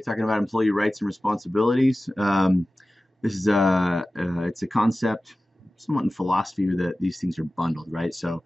We're talking about employee rights and responsibilities. Um, this is a uh, it's a concept, somewhat in philosophy that these things are bundled, right? So,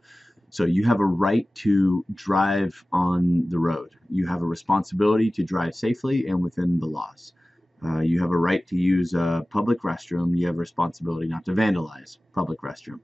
so you have a right to drive on the road. You have a responsibility to drive safely and within the laws. Uh, you have a right to use a public restroom. You have a responsibility not to vandalize public restroom.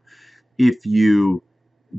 If you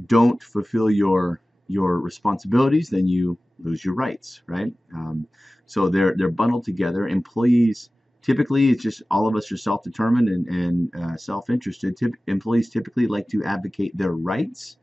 don't fulfill your your responsibilities, then you lose your rights, right? Um, so they're they're bundled together. Employees typically it's just all of us are self-determined and, and uh, self-interested. Tip, employees typically like to advocate their rights,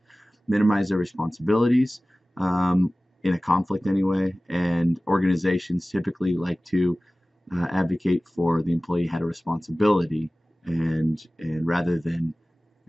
minimize their responsibilities um, in a conflict anyway, and organizations typically like to uh, advocate for the employee had a responsibility and and rather than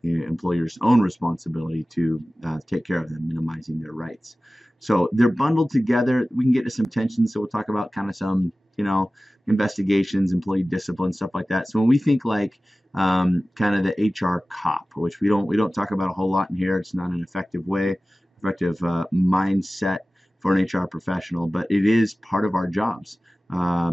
employer's own responsibility to uh, take care of them, minimizing their rights. So they're bundled together. We can get to some tensions, so we'll talk about kind of some, you know, investigations, employee discipline, stuff like that. So when we think like um, kind of the HR cop, which we don't we don't talk about a whole lot in here. It's not an effective way, effective uh, mindset for an HR professional, but it is part of our jobs uh,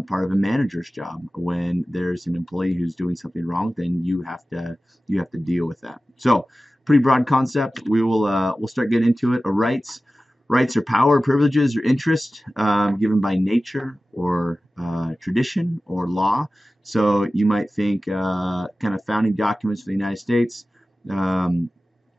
part of a manager's job. When there's an employee who's doing something wrong, then you have to you have to deal with that. So, pretty broad concept. We will uh, we'll start getting into it. A rights rights are power, privileges, or interest um, given by nature or uh, tradition or law. So you might think uh, kind of founding documents for the United States. Um,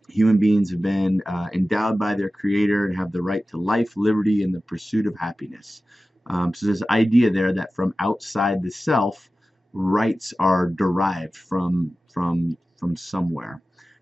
human beings have been uh, endowed by their creator and have the right to life, liberty, and the pursuit of happiness. Um, so there's idea there that from outside the self, rights are derived from from from somewhere.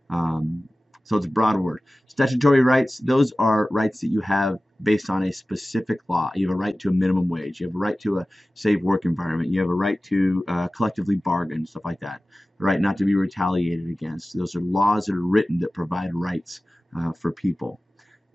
Um, so it's a broad word. Statutory rights, those are rights that you have based on a specific law. You have a right to a minimum wage. You have a right to a safe work environment. You have a right to uh, collectively bargain, stuff like that. A right not to be retaliated against. Those are laws that are written that provide rights uh, for people.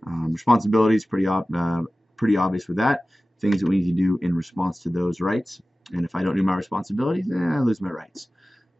Um, responsibilities, pretty, uh, pretty obvious with that things that we need to do in response to those rights. And if I don't do my responsibilities, eh, I lose my rights.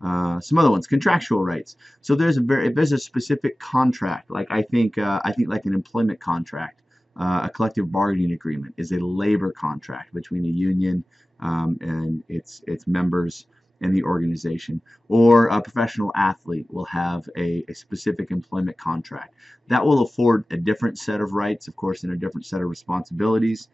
Uh, some other ones, contractual rights. So there's a very, if there's a specific contract, like I think, uh, I think like an employment contract, uh, a collective bargaining agreement is a labor contract between a union um, and its its members in the organization. Or a professional athlete will have a, a, specific employment contract. That will afford a different set of rights, of course, and a different set of responsibilities.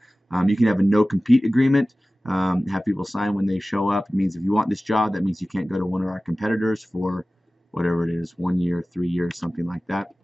Um, you can have a no-compete agreement, um, have people sign when they show up. It means if you want this job, that means you can't go to one of our competitors for whatever it is, one year, three years, something like that.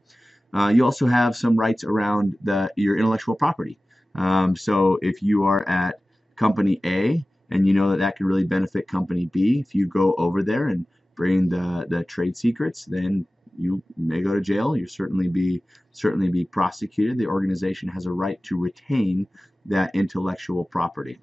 Uh, you also have some rights around the, your intellectual property. Um, so if you are at company A and you know that that can really benefit company B, if you go over there and bring the, the trade secrets, then you may go to jail. You certainly be certainly be prosecuted. The organization has a right to retain that intellectual property.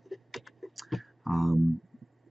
Um,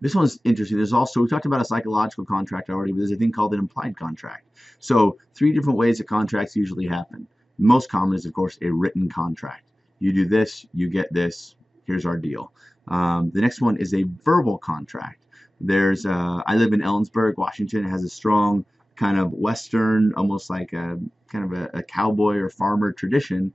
this one's interesting. There's also, we talked about a psychological contract already, but there's a thing called an implied contract. So three different ways that contracts usually happen. most common is, of course, a written contract. You do this, you get this, here's our deal. Um, the next one is a verbal contract. There's, uh, I live in Ellensburg, Washington. It has a strong kind of Western, almost like a kind of a, a cowboy or farmer tradition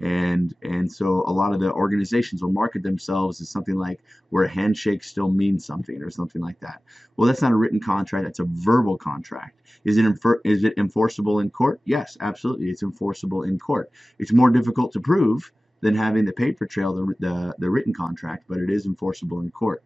and and so a lot of the organizations will market themselves as something like where a handshake still means something or something like that. Well that's not a written contract that's a verbal contract. Is it is it enforceable in court? Yes absolutely it's enforceable in court. It's more difficult to prove than having the paper trail the, the, the written contract but it is enforceable in court.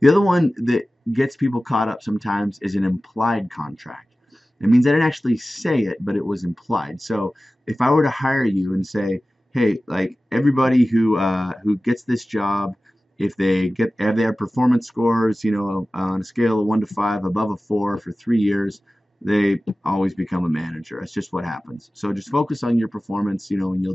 The other one that gets people caught up sometimes is an implied contract. It means I didn't actually say it, but it was implied. So if I were to hire you and say, hey, like everybody who uh, who gets this job, if they get have their performance scores, you know, on a scale of one to five, above a four for three years, they always become a manager. That's just what happens. So just focus on your performance, you know, and you'll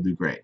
do great.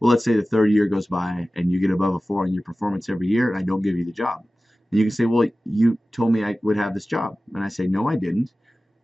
Well, let's say the third year goes by and you get above a four in your performance every year, and I don't give you the job. And you can say, well, you told me I would have this job. And I say, no, I didn't.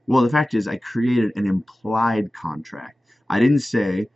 Well, the fact is I created an implied contract. I didn't say,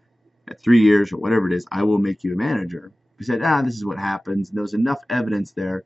at three years or whatever it is, I will make you a manager. We said, ah, this is what happens. And there was enough evidence there.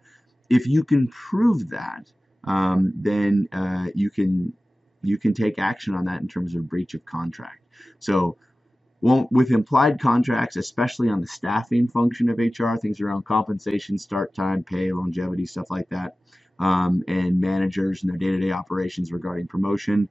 If you can prove that, um, then uh, you can you can take action on that in terms of breach of contract. So well, with implied contracts, especially on the staffing function of HR, things around compensation, start time, pay, longevity, stuff like that, um, and managers and their day-to-day -day operations regarding promotion,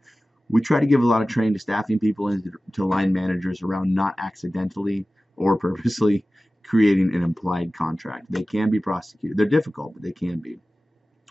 we try to give a lot of training to staffing people and to line managers around not accidentally or purposely creating an implied contract. They can be prosecuted. They're difficult, but they can be.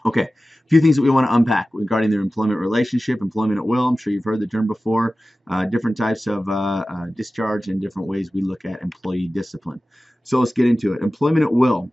Okay, a few things that we want to unpack regarding their employment relationship, employment at will. I'm sure you've heard the term before. Uh, different types of uh, uh, discharge and different ways we look at employee discipline. So let's get into it. Employment at will.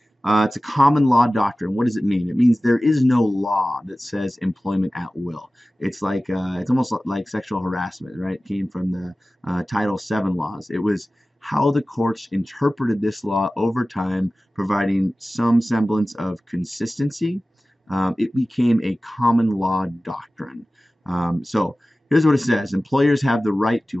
Uh, it's a common law doctrine. What does it mean? It means there is no law that says employment at will. It's like uh, it's almost like sexual harassment, right? It came from the uh, Title VII laws. It was how the courts interpreted this law over time, providing some semblance of consistency um, it became a common law doctrine. Um, so here's what it says. Employers have the right to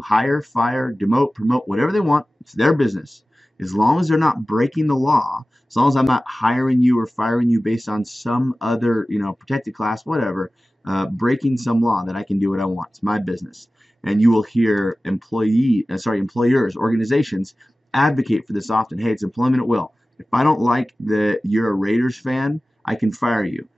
hire, fire, demote, promote, whatever they want. It's their business. As long as they're not breaking the law, as long as I'm not hiring you or firing you based on some other, you know, protected class, whatever, uh, breaking some law that I can do what I want. It's my business. And you will hear employee, uh, sorry, employers, organizations advocate for this often. Hey, it's employment at will. If I don't like that you're a Raiders fan, I can fire you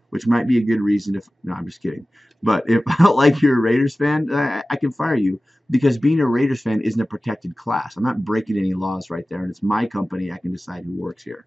which might be a good reason if no I'm just kidding. But if I don't like you're a Raiders fan I, I, can fire you because being a Raiders fan isn't a protected class. I'm not breaking any laws right there and it's my company I can decide who works here.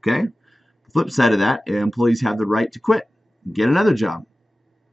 Okay? The flip side of that employees have the right to quit get another job.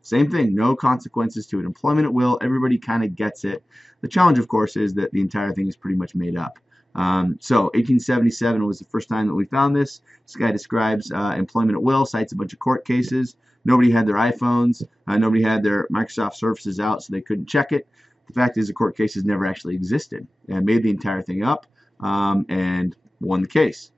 Same thing no consequences to it. Employment at will everybody kind of gets it. The challenge of course is that the entire thing is pretty much made up um, so 1877 was the first time that we found this. This guy describes uh, employment at will, cites a bunch of court cases. Nobody had their iPhones. Uh, nobody had their Microsoft services out, so they couldn't check it. The fact is the court cases never actually existed and made the entire thing up um, and won the case.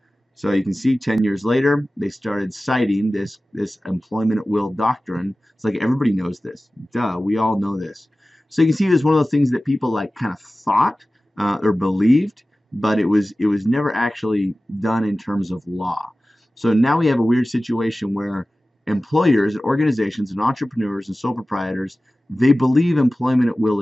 So you can see 10 years later, they started citing this, this employment at will doctrine. It's like everybody knows this. Duh, we all know this. So you can see this is one of those things that people like kind of thought uh, or believed but it was it was never actually done in terms of law. So now we have a weird situation where employers, and organizations, and entrepreneurs and sole proprietors they believe employment will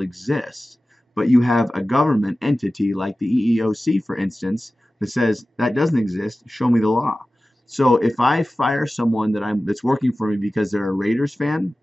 exist, but you have a government entity like the EEOC, for instance, that says that doesn't exist. Show me the law. So if I fire someone that I'm that's working for me because they're a Raiders fan,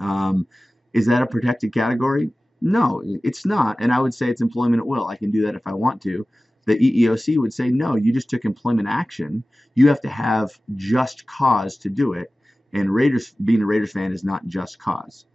um, is that a protected category? No, it's not. And I would say it's employment at will. I can do that if I want to. The EEOC would say, no, you just took employment action. You have to have just cause to do it. And Raiders, being a Raiders fan is not just cause.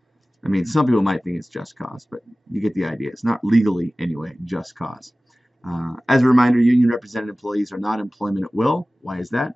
I mean, some people might think it's just cause, but you get the idea. It's not legally, anyway, just cause. Uh, as a reminder, union represented employees are not employment at will. Why is that?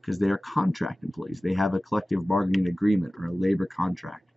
Because they are contract employees. They have a collective bargaining agreement or a labor contract.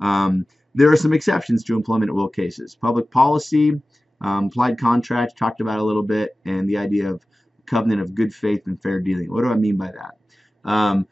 Um, there are some exceptions to employment at will cases. Public policy, um, implied contract, talked about a little bit, and the idea of covenant of good faith and fair dealing. What do I mean by that? Um,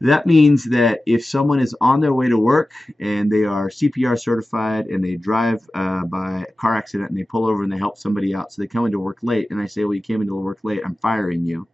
that means that if someone is on their way to work and they are CPR certified and they drive uh, by a car accident and they pull over and they help somebody out, so they come into work late, and I say, well, you came into work late, I'm firing you.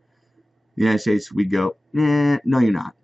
The United States, we go, no, you're not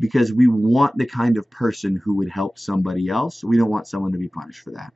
because we want the kind of person who would help somebody else. We don't want someone to be punished for that.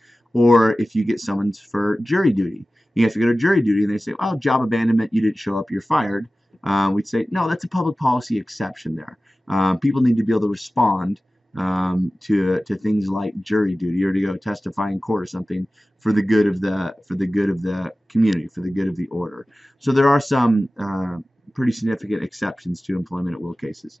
Or if you get summoned for jury duty, you have to go to jury duty and they say, well, job abandonment, you didn't show up, you're fired. Uh, we'd say, no, that's a public policy exception there. Uh, people need to be able to respond um, to to things like jury duty or to go testify in court or something for the good of the for the good of the community, for the good of the order. So there are some uh, pretty significant exceptions to employment at will cases.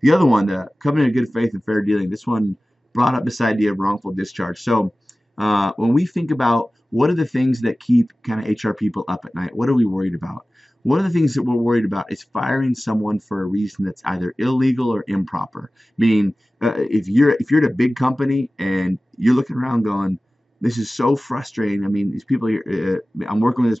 The other one, the covenant of good faith and fair dealing, this one brought up this idea of wrongful discharge. So uh, when we think about what are the things that keep kind of HR people up at night, what are we worried about? One of the things that we're worried about is firing someone for a reason that's either illegal or improper. Meaning, uh, if you're if you're at a big company and you're looking around going, this is so frustrating. I mean, these people, uh, I'm working with this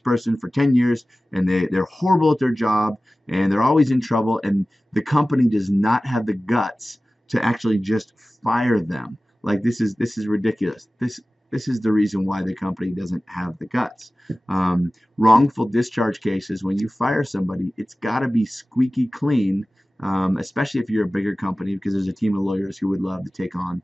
person for 10 years and they, they're horrible at their job and they're always in trouble and the company does not have the guts to actually just fire them. Like this is this is ridiculous. This this is the reason why the company doesn't have the guts. Um, wrongful discharge cases, when you fire somebody, it's got to be squeaky clean um, especially if you're a bigger company, because there's a team of lawyers who would love to take on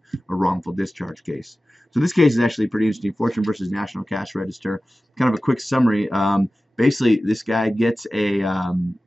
a wrongful discharge case. So this case is actually pretty interesting. Fortune versus National Cash Register. Kind of a quick summary. Um, basically, this guy gets a um,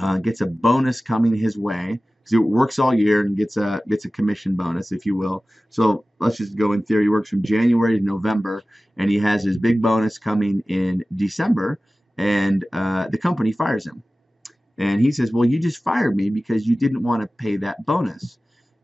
uh, gets a bonus coming his way because he works all year and gets a gets a commission bonus, if you will. So let's just go in theory. He works from January to November, and he has his big bonus coming in December, and uh, the company fires him. And he says, well, you just fired me because you didn't want to pay that bonus.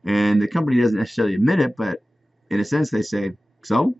And the company doesn't necessarily admit it, but in a sense they say, so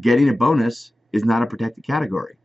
getting a bonus is not a protected category.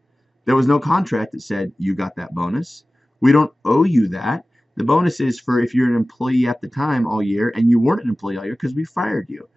There was no contract that said you got that bonus. We don't owe you that. The bonus is for if you're an employee at the time all year and you weren't an employee all year because we fired you.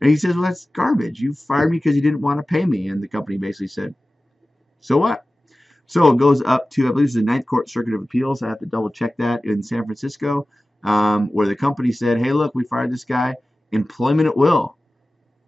And he says, well, that's garbage. You fired me because you didn't want to pay me. And the company basically said, so what? So it goes up to, I believe it's the Ninth Court Circuit of Appeals. I have to double check that in San Francisco, um, where the company said, hey, look, we fired this guy. Employment at will.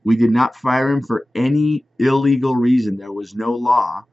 We did not fire him for any illegal reason. There was no law.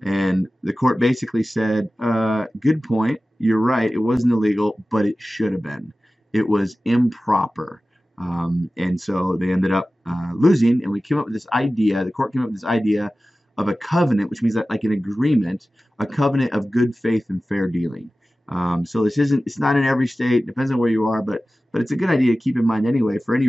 And the court basically said, uh, good point. You're right. It wasn't illegal, but it should have been. It was improper. Um, and so they ended up uh, losing, and we came up with this idea. The court came up with this idea of a covenant, which means that like an agreement, a covenant of good faith and fair dealing. Um, so this isn't, it's not in every state, depends on where you are, but but it's a good idea to keep in mind anyway for any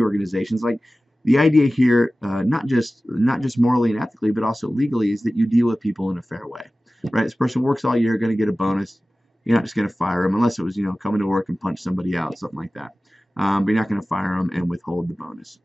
organizations. Like the idea here, uh, not just not just morally and ethically, but also legally, is that you deal with people in a fair way, right? This person works all year, going to get a bonus. You're not just going to fire them unless it was, you know, coming to work and punch somebody out, something like that. Um, but you're not going to fire them and withhold the bonus.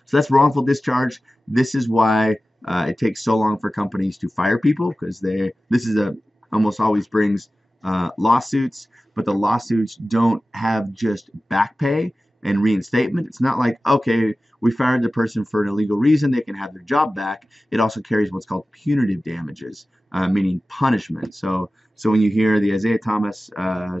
So that's wrongful discharge. This is why uh, it takes so long for companies to fire people because they this is a almost always brings uh, lawsuits, but the lawsuits don't have just back pay and reinstatement. It's not like, okay, we fired the person for an illegal reason, they can have their job back. It also carries what's called punitive damages, uh, meaning punishment. So so when you hear the Isaiah Thomas uh,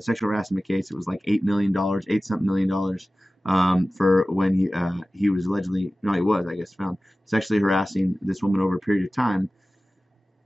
sexual harassment case, it was like $8 million, 8 something million dollars um, for when he uh, he was allegedly no he was I guess found sexually harassing this woman over a period of time.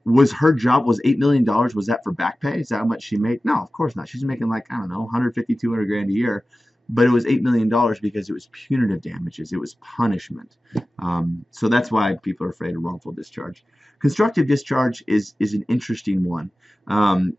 Was her job was eight million dollars? Was that for back pay? Is that how much she made? No, of course not. She's making like I don't know 150 200 grand a year, but it was eight million dollars because it was punitive damages. It was punishment. Um, so that's why people are afraid of wrongful discharge. Constructive discharge is is an interesting one. Um,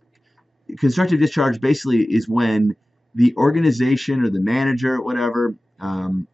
constructive discharge basically is when the organization or the manager, or whatever, um,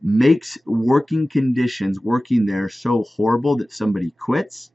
makes working conditions working there so horrible that somebody quits,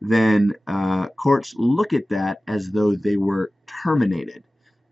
then uh, courts look at that as though they were terminated.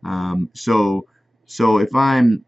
Um, so, so if I'm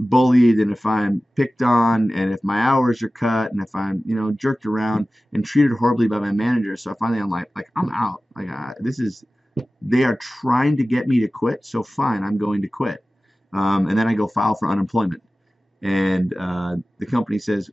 bullied and if I'm picked on and if my hours are cut and if I'm you know jerked around and treated horribly by my manager, so finally I'm like like I'm out. Like uh, this is they are trying to get me to quit, so fine, I'm going to quit um, and then I go file for unemployment. And uh, the company says,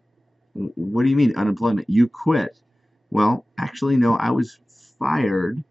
what do you mean unemployment? You quit. Well, actually, no, I was fired.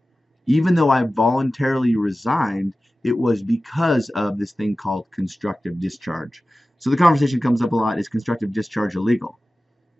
Even though I voluntarily resigned, it was because of this thing called constructive discharge. So the conversation comes up a lot, is constructive discharge illegal?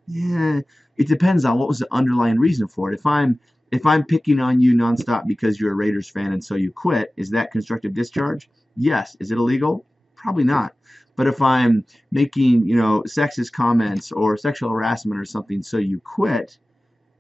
Yeah, it depends on what was the underlying reason for it. If I'm if I'm picking on you nonstop because you're a Raiders fan and so you quit, is that constructive discharge? Yes. Is it illegal? Probably not. But if I'm making, you know, sexist comments or sexual harassment or something so you quit,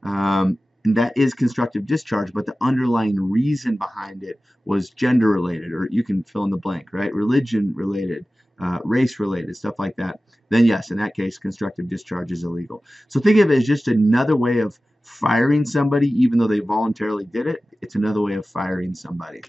um, and that is constructive discharge, but the underlying reason behind it was gender related, or you can fill in the blank, right? Religion related, uh, race related, stuff like that, then yes, in that case, constructive discharge is illegal. So think of it as just another way of firing somebody, even though they voluntarily did it. It's another way of firing somebody.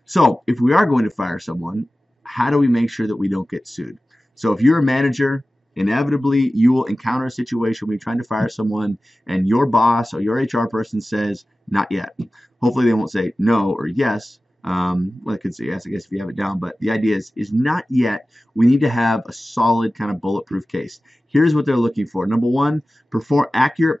So if we are going to fire someone, how do we make sure that we don't get sued? So if you're a manager, inevitably you will encounter a situation where you're trying to fire someone and your boss or your HR person says, not yet. Hopefully they won't say no or yes. Um, well, I could say yes, I guess, if you have it down, but the idea is, is not yet. We need to have a solid kind of bulletproof case. Here's what they're looking for. Number one, perform accurate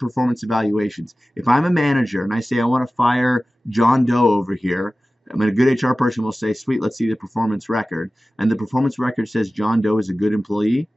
performance evaluations. If I'm a manager and I say I want to fire John Doe over here, I mean, a good HR person will say, sweet, let's see the performance record. And the performance record says John Doe is a good employee.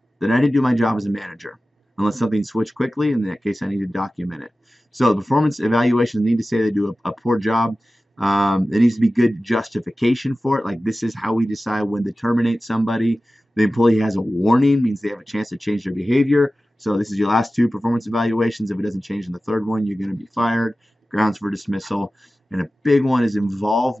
Then I didn't do my job as a manager. Unless something switched quickly, in that case, I need to document it. So the performance evaluations need to say they do a, a poor job. Um, there needs to be good justification for it. Like this is how we decide when to terminate somebody. The employee has a warning, means they have a chance to change their behavior. So this is your last two performance evaluations. If it doesn't change in the third one, you're going to be fired. Grounds for dismissal. And a big one is involve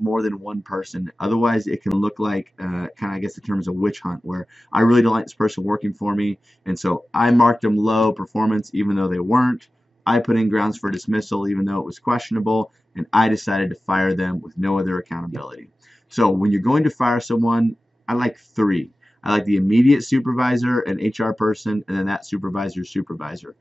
more than one person. Otherwise, it can look like, uh, kind of, I guess the term is a witch hunt, where I really don't like this person working for me. And so I marked them low performance, even though they weren't. I put in grounds for dismissal, even though it was questionable. And I decided to fire them with no other accountability. So when you're going to fire someone, I like three. I like the immediate supervisor, an HR person, and then that supervisor's supervisor.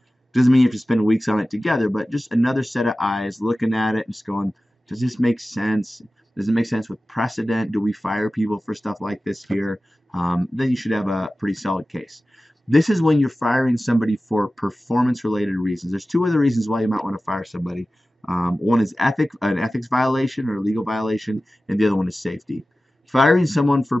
Doesn't mean you have to spend weeks on it together, but just another set of eyes looking at it and just going, does this make sense? Does it make sense with precedent? Do we fire people for stuff like this here? Um, then you should have a pretty solid case. This is when you're firing somebody for performance-related reasons. There's two other reasons why you might want to fire somebody. Um, one is ethic, an ethics violation or legal violation, and the other one is safety. Firing someone for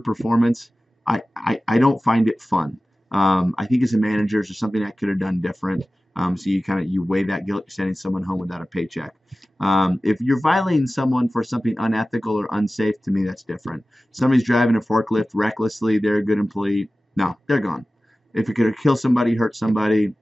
performance, I, I, I don't find it fun. Um, I think as a manager, there's something I could have done different. Um, so you kind of you weigh that guilt. You're sending someone home without a paycheck. Um, if you're violating someone for something unethical or unsafe, to me that's different. Somebody's driving a forklift recklessly. They're a good employee. No, they're gone. If you're gonna kill somebody, hurt somebody,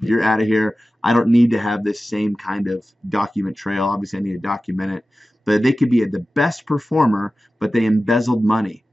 you're out of here. I don't need to have this same kind of document trail. Obviously, I need to document it. But they could be the best performer, but they embezzled money.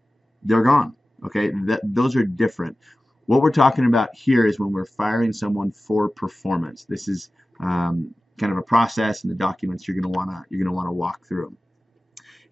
They're gone. Okay, those are different. What we're talking about here is when we're firing someone for performance. This is um, kind of a process and the documents you're going to want to you're going to want to walk through.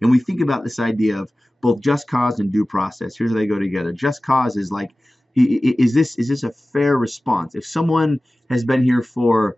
And we think about this idea of both just cause and due process. Here's how they go together. Just cause is like is this is this a fair response? If someone has been here for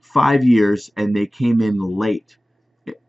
five years and they came in late,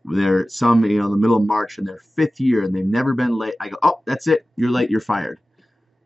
they're some you know in the middle of March and their fifth year and they've never been late. I go, oh, that's it, you're late, you're fired.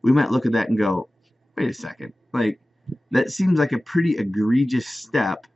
We might look at that and go, wait a second, like that seems like a pretty egregious step,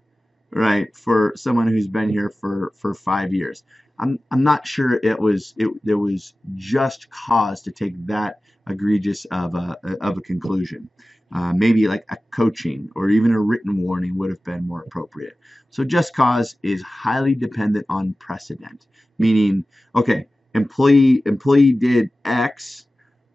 right, for someone who's been here for for five years. I'm I'm not sure it was it there was just cause to take that egregious of a of a conclusion. Uh, maybe like a coaching or even a written warning would have been more appropriate. So just cause is highly dependent on precedent, meaning okay, employee employee did X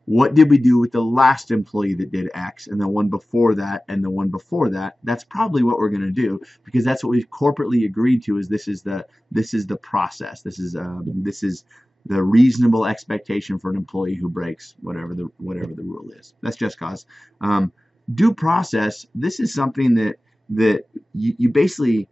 what did we do with the last employee that did X and the one before that and the one before that? That's probably what we're going to do because that's what we've corporately agreed to is this is the this is the process. This is um, this is the reasonable expectation for an employee who breaks whatever the whatever the rule is. That's just cause. Um, due process this is something that that you, you basically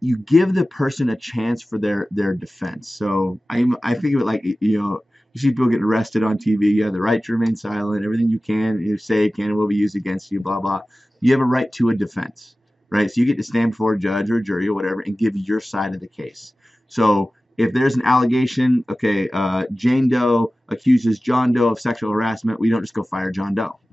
you give the person a chance for their their defense. So I I think of it like you know you see people getting arrested on TV. You have the right to remain silent. Everything you can, you say can and will be used against you, blah, blah. You have a right to a defense, right? So you get to stand before a judge or a jury or whatever and give your side of the case. So if there's an allegation, okay, uh, Jane Doe accuses John Doe of sexual harassment, we don't just go fire John Doe.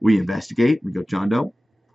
We investigate. We go, John Doe,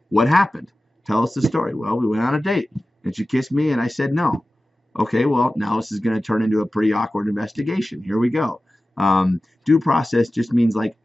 what happened? Tell us the story. Well, we went on a date and she kissed me and I said no. Okay, well, now this is going to turn into a pretty awkward investigation. Here we go. Um, due process just means like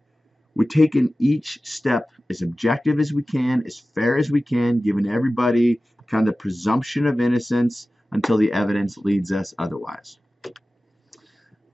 we're taking each step as objective as we can, as fair as we can, giving everybody kind of the presumption of innocence until the evidence leads us otherwise.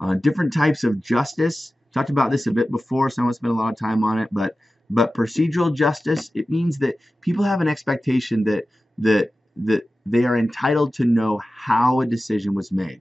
Uh, different types of justice. Talked about this a bit before, so I won't spend a lot of time on it, but but procedural justice, it means that people have an expectation that that that they are entitled to know how a decision was made.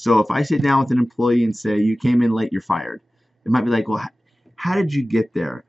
So if I sit down with an employee and say, you came in late, you're fired, it might be like, well, how did you get there?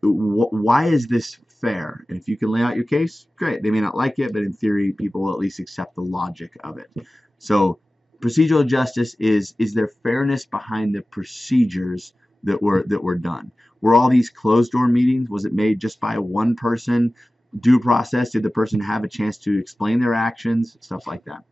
Why is this fair? And if you can lay out your case, great. They may not like it, but in theory, people will at least accept the logic of it. So procedural justice is, is there fairness behind the procedures that were, that were done? Were all these closed door meetings? Was it made just by one person? Due process? Did the person have a chance to explain their actions? Stuff like that.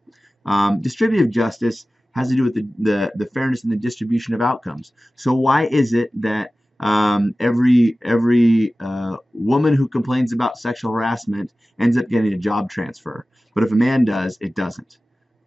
Um, distributive justice has to do with the, the, the fairness and the distribution of outcomes. So why is it that um, every every uh, woman who complains about sexual harassment ends up getting a job transfer, but if a man does, it doesn't?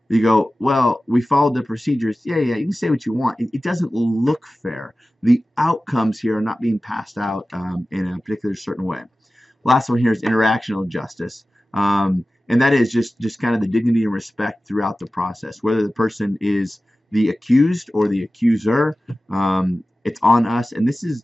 You go, well, we followed the procedures. Yeah, yeah, you can say what you want. It, it doesn't look fair. The outcomes here are not being passed out um, in a particular certain way. Last one here is interactional justice. Um, and that is just just kind of the dignity and respect throughout the process whether the person is the accused or the accuser. Um, it's on us, and this is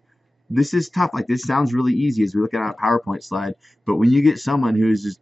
this is tough. Like this sounds really easy as we look at our PowerPoint slide, but when you get someone who's just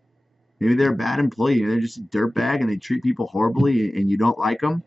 maybe they're a bad employee, and they're just a dirtbag, and they treat people horribly, and you don't like them,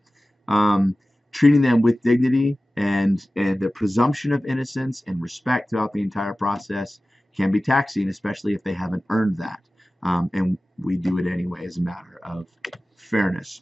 um, treating them with dignity and and the presumption of innocence and respect throughout the entire process can be taxing, especially if they haven't earned that. Um, and we do it anyway as a matter of fairness.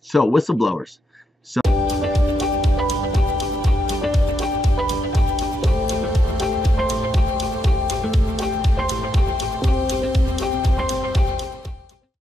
So whistleblowers. So